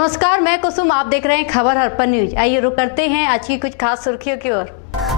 नमस्कार, मैं कुसुम। आप देख रहे हैं खबर हरपन न्यूज़। आइए रुक करते हैं आज की कुछ खास सुर्खियों की ओर।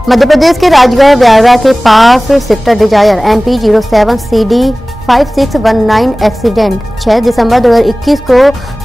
मध्य प्रदेश के राजगढ़ व्यारा के पास सिप्टर Dzire M P zero seven C D five six one nine accident 6 दिसंबर 2021 को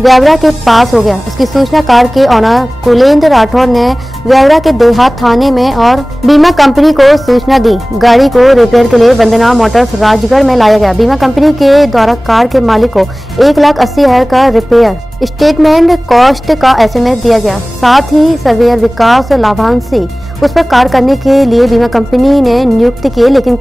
व्यावरा के पास हो गया। उसकी सूचना कार के ऑनर कुलेंद्र राठौर ने व्यावरा के देहात थाने में और बीमा कंपनी को सूचना दी। गाड़ी को रिपेयर के लिए वंदना मोटर्स राजगढ़ में लाया गया। बीमा कंपनी के द्वारा कार के मालिक को एक लाख अस्सी हज़ार का रिपेयर। स्टेटमेंट कॉस्ट का एसएमएस दिया गया। साथ ही सर्वेयर विकास लाभांशी उस पर कार्य करने के लिए बीमा कंपनी ने नियुक्त किए, लेकिन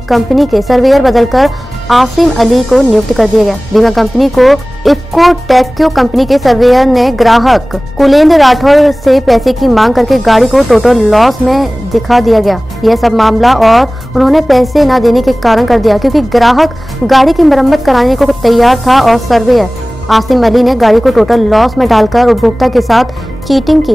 कंपनी के सर्वेयर बदलकर आसिम अली को नियुक्त कर दिया गया। बीमा कंपनी को इफ्को टेक्यो कंपनी के सर्वेयर ने ग्राहक कुलेंद्र राठौर से पैसे की मांग करके गाड़ी को टोटल लॉस में दिखा दिया गया। यह सब मामला और उन्होंने पैसे न देने के कारण कर दिया, क्योंकि ग्राहक गाड़ी की मरम्मत कराने को तैयार था और सर्वेयर आसिम अली ने गाड़ी को टोटल लॉस में डालकर उपभोक्ता के साथ चीटिंग की।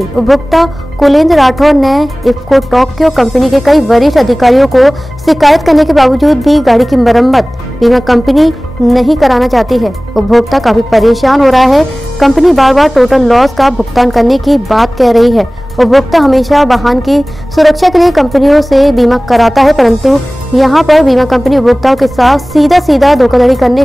उपभोक्ता कुलेंद्र राठौर ने इफको टोक्यो कंपनी के कई वरिष्ठ अधिकारियों को शिकायत करने के बावजूद भी गाड़ी की मरम्मत बीमा कंपनी नहीं कराना चाहती है। उपभोक्ता काफ़ी परेशान हो रहा है। कंपनी बार बार टोटल लॉस का भुगतान करने की बात कह रही है। उपभोक्ता हमेशा वाहन की सुरक्षा के लिए कंपनियों से बीमा कराता है, परंतु यहाँ पर बीमा कंपनी उपभोक्ताओं के साथ सीधा सीधा धोखाधड़ी करने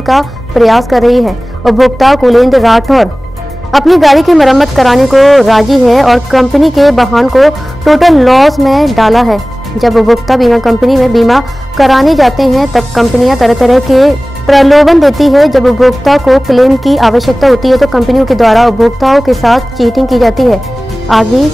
का प्रयास कर रही है। उपभोक्ता कुलेंद्र राठौर। अपनी गाड़ी की मरम्मत कराने को राज़ी है और कंपनी के वाहन को टोटल लॉस में डाला है। जब उपभोक्ता बीमा कंपनी में बीमा कराने जाते हैं, तब कंपनियाँ तरह तरह के प्रलोभन देती है। जब उपभोक्ता को क्लेम की आवश्यकता होती है तो कंपनियों के द्वारा उपभोक्ताओं के साथ चीटिंग की जाती है। आगे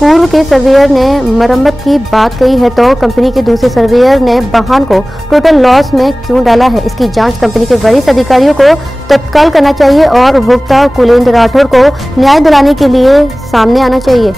पूर्व के सर्वेयर ने मरम्मत की बात कही है तो कंपनी के दूसरे सर्वेयर ने वाहन को टोटल लॉस में क्यों डाला है? इसकी जाँच कंपनी के वरिष्ठ अधिकारियों को तत्काल करना चाहिए और उपभोक्ता कुलेंद्र राठौर को न्याय दिलाने के लिए सामने आना चाहिए।